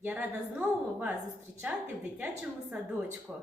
Я рада знову вас зустрічати в дитячому садочку.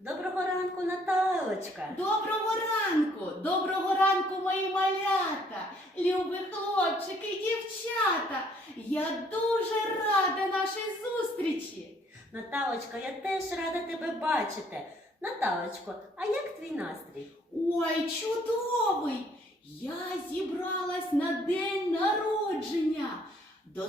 Доброго ранку, Наталочка! Доброго ранку, доброго ранку, мої малята, любі хлопчики і дівчата. Я дуже рада нашій зустрічі. Наталочка, я теж рада тебе бачити. Наталочко, а як твій настрій? Ой, чудовий! Я зібралась на день народження до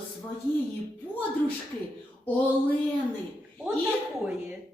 своєї подружки Олени. От І-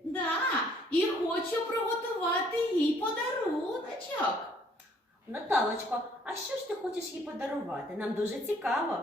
Да, і хочу приготувати їй подаруночок. Наталочко, а що ж ти хочеш їй подарувати? Нам дуже цікаво.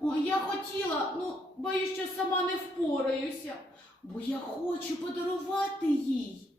Ой, я хотіла, ну, боюсь, що сама не впораюся, бо я хочу подарувати їй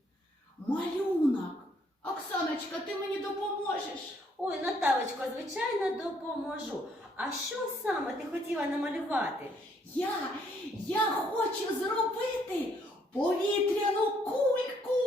малюнок. Оксаночка, ти мені допоможеш? Ой, Наталочко, звичайно, допоможу. А що саме ти хотіла намалювати? Я, я хочу зробити повітряну кульку.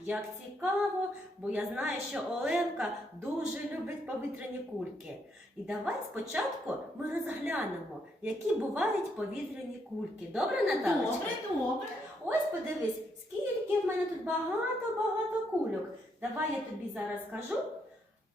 Як цікаво, бо я знаю, що Оленка дуже любить повітряні кульки. І давай спочатку ми розглянемо, які бувають повітряні кульки. Добре, Наталочка? Добре, добре. Ось подивись, скільки в мене тут багато-багато кульок. Давай я тобі зараз скажу,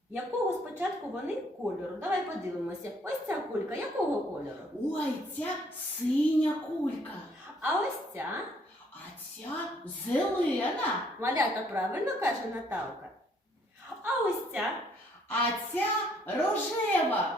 якого спочатку вони кольору. Давай подивимося. Ось ця кулька якого кольору? Ой, ця синя кулька, А ось ця. а ця зелена, Малята правильно каже Наталка. А ось ця. а ця рожева.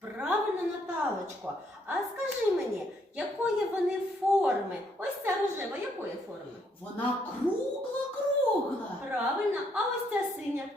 Правильно, Наталочко. А скажи мені, якої вони форми? Ось ця рожева, якої форми? Вона кругла-кругла, Правильно, а ось ця синя.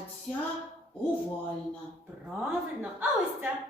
А ця овальна. Правильно, а ось ця.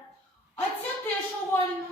А ця теж овальна.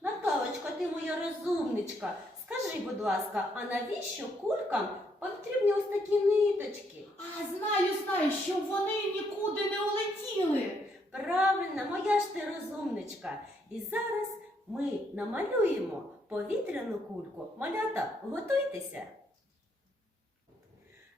Наталочка, ти моя розумничка. Скажи, будь ласка, а навіщо кулькам потрібні ось такі ниточки? А знаю, знаю, щоб вони нікуди не улетіли. Правильно, моя ж ти розумничка. І зараз ми намалюємо повітряну кульку. Малята, готуйтеся.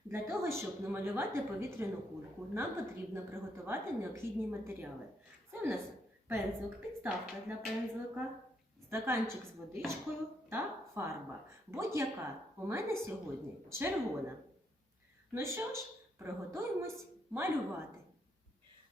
Для того, щоб намалювати повітряну кульку, нам потрібно приготувати необхідні матеріали. Це в нас пензлик, підставка для пензлика, стаканчик з водичкою та фарба. Будь-яка у мене сьогодні червона. Ну що ж, приготуємось малювати.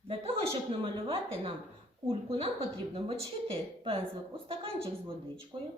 Для того, щоб намалювати нам кульку, нам потрібно мочити пензлик у стаканчик з водичкою,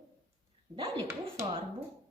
далі у фарбу.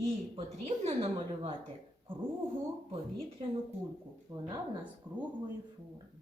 І потрібно намалювати круглу повітряну кульку. Вона в нас круглої форми.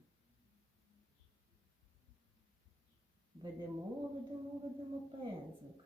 Ведемо, ведемо, ведемо пензлик.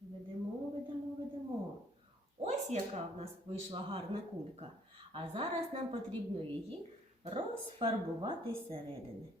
Ведемо, ведемо, ведемо. Ось яка в нас вийшла гарна кулька. А зараз нам потрібно її розфарбувати зсередини.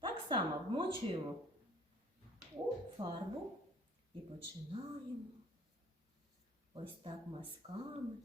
Так само вмочуємо у фарбу і починаємо ось так мазками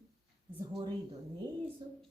згори донизу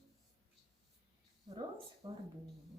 розфарбовувати.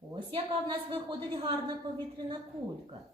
Ось яка в нас виходить гарна повітряна кулька.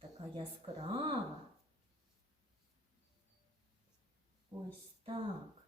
Така яскрава. Ось так.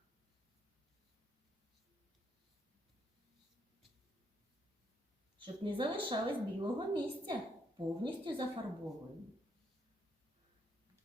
Щоб не залишалось білого місця, повністю зафарбовуємо.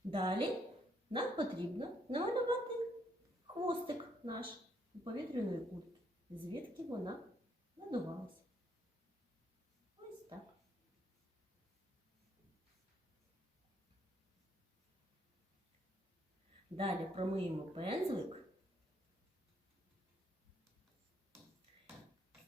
Далі нам потрібно намалювати хвостик наш у повітряної кульки, звідки вона надувалася. Ось так. Далі промиємо пензлик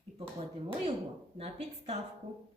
і покладемо його на підставку.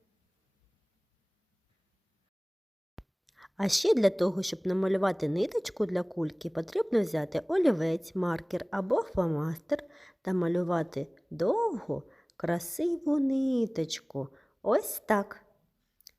А ще для того, щоб намалювати ниточку для кульки, потрібно взяти олівець, маркер або фломастер та малювати довгу, красиву ниточку. Ось так.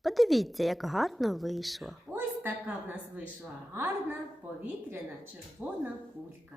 Подивіться, як гарно вийшло. Ось така в нас вийшла гарна повітряна червона кулька.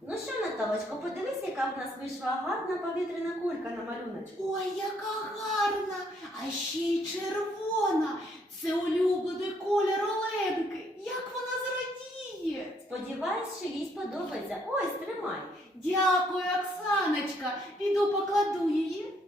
Ну що, Наталочко, подивись, яка в нас вийшла гарна повітряна кулька на малюночку. Ой, яка гарна, а ще й червона. Це улюблений колір Оленки. Як вона зрадіє. Сподіваюсь, що їй сподобається. Ось, тримай. Дякую, Оксаночка. Піду покладу її.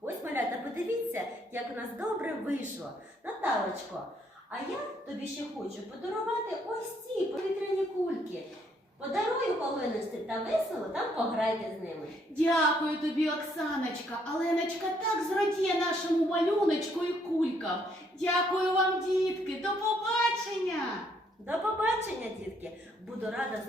Ось, малята, подивіться, як у нас добре вийшло. Наталочко, а я тобі ще хочу подарувати ось ці повітряні кульки. Подарую повинності та весело там пограйте з ними. Дякую тобі, Оксаночка. Аленочка так зрадіє нашому малюночку і кулькам. Дякую вам, дітки. До побачення! До побачення, дітки! Буду рада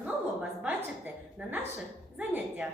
знову вас бачити на наших заняттях.